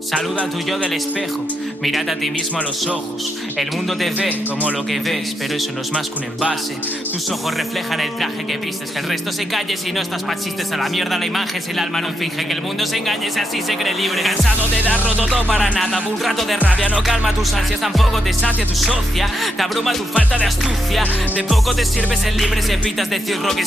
Saluda al tuyo del espejo, mírate a ti mismo a los ojos. El mundo te ve como lo que ves, pero eso no es más que un envase. Tus ojos reflejan el traje que vistes, que el resto se calle si no estás machistes a la mierda la imagen si el alma no finge que el mundo se engañe si así se cree libre. Cansado de darlo todo para nada, un rato de rabia no calma tus ansias, tampoco te sacia tu socia, te abruma tu falta de astucia. De poco te sirves en libre si evitas decir lo que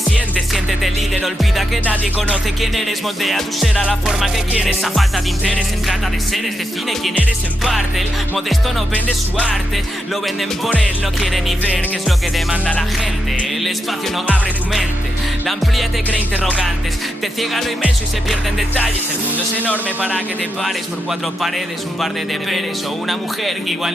sientes, siéntete líder, olvida que nadie conoce quién eres, moldea tu ser a la forma que quieres. A falta de interés en trata de seres, define quién eres en parte. El modesto no vende su arte, lo venden por él, no quiere ni ver qué es lo que demanda la gente. El espacio no abre tu mente, la amplía te cree interrogantes, te ciega lo inmenso y se pierden detalles. El mundo es enorme para que te pares por cuatro paredes, un par de deberes o una mujer que igual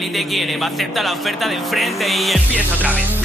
ni te quiere, va a aceptar la oferta de enfrente y empieza otra vez.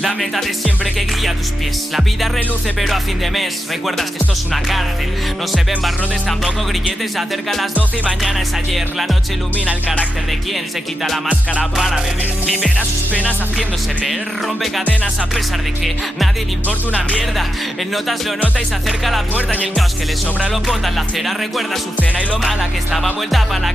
La meta de siempre que guía tus pies. La vida reluce, pero a fin de mes recuerdas que esto es una cárcel. No se ven barrotes, tampoco grilletes. Se acerca a las 12 y mañana es ayer. La noche ilumina el carácter de quien se quita la máscara para beber. Libera sus penas haciéndose ver. Rompe cadenas a pesar de que nadie le importa una mierda. En notas lo nota y se acerca a la puerta. Y el caos que le sobra lo bota en la acera. Recuerda su cena y lo mala que estaba vuelta para la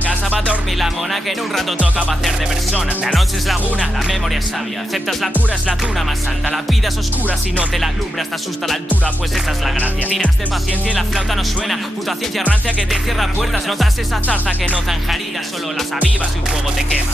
casa. Va a dormir la mona que en un rato toca va a hacer de persona. La noche es laguna, la memoria es sabia. Aceptas la cura, es la tuna más alta. La vida es oscura si no te la alumbras, te asusta la altura, pues esa es la gracia. Tiras de paciencia y la flauta no suena. Puta ciencia rancia que te cierra puertas. Notas esa zarza que no zanjarida, solo las avivas y un fuego te quema.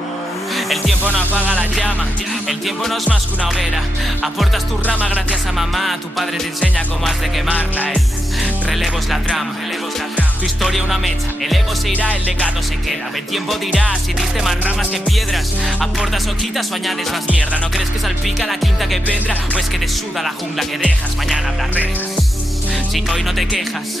El tiempo no apaga la llama, el tiempo no es más que una hoguera. Aportas tu rama gracias a mamá, tu padre te enseña cómo has de quemarla. El relevo es la trama, relevos la trama. Tu historia una mecha, el ego se irá, el legado se queda. El tiempo dirá si diste más ramas que piedras. Aportas o quitas o añades más mierda. ¿No crees que salpica la quinta que vendrá? O es que te suda la jungla que dejas, mañana habrá rejas. Si hoy no te quejas.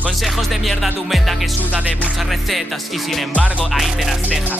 Consejos de mierda tu menda que suda de muchas recetas y sin embargo ahí te las deja.